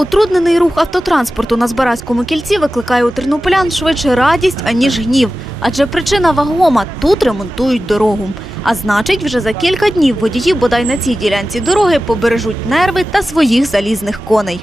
Утруднений рух автотранспорту на Збаразькому кільці викликає у тернополян швидше радість, аніж гнів. Адже причина вагома – тут ремонтують дорогу. А значить, вже за кілька днів водії бодай на цій ділянці дороги побережуть нерви та своїх залізних коней.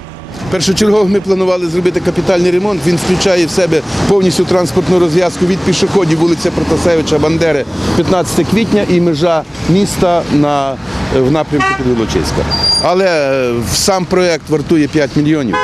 Першочергово ми планували зробити капітальний ремонт. Він включає в себе повністю транспортну розв'язку від пішоходів вулиця Протасевича Бандери, 15 квітня і межа міста на, в напрямку Підволочиська. Але е, сам проєкт вартує 5 мільйонів.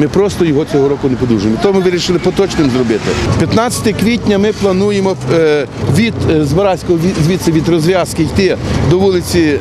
Ми просто його цього року не подужимо. Тому ми вирішили поточним зробити. 15 квітня ми плануємо е, від е, Збаразького звідси від розв'язки йти до вулиці.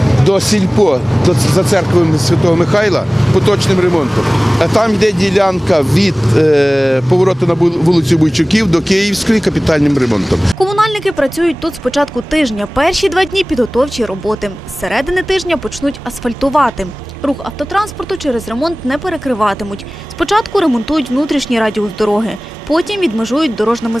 До сільпо до за церквою Святого Михайла поточним ремонтом. А там йде ділянка від е, повороту на вулицю Буйчуків до Київської капітальним ремонтом. Комунальники працюють тут з початку тижня. Перші два дні підготовчі роботи. З середини тижня почнуть асфальтувати. Рух автотранспорту через ремонт не перекриватимуть. Спочатку ремонтують внутрішній радіус дороги, потім відмежують дорожніми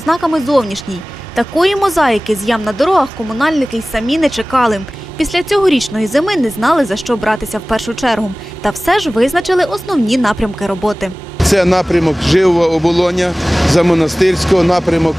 знаками зовнішній. Такої мозаїки з ям на дорогах комунальники й самі не чекали. Після цьогорічної зими не знали, за що братися в першу чергу. Та все ж визначили основні напрямки роботи. Це напрямок Живого оболоня за монастирського, напрямок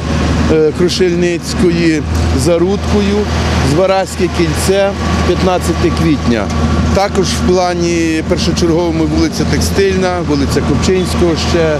е, Крушельницької за Рудкою, Зваразьке кільце 15 квітня. Також в плані першочерговому вулиця Текстильна, вулиця Купчинського ще,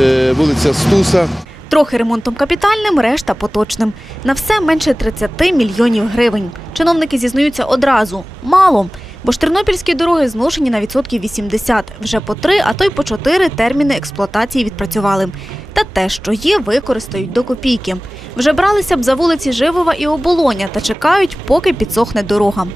е, вулиця Стуса. Трохи ремонтом капітальним, решта поточним. На все менше 30 мільйонів гривень. Чиновники зізнаються одразу – мало. Бо ж тернопільські дороги зношені на відсотків 80. Вже по три, а то й по чотири терміни експлуатації відпрацювали. Та те, що є, використають до копійки. Вже бралися б за вулиці Живова і Оболоня та чекають, поки підсохне дорога.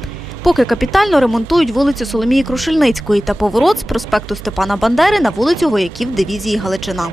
Поки капітально ремонтують вулицю Соломії Крушельницької та поворот з проспекту Степана Бандери на вулицю вояків дивізії Галичина.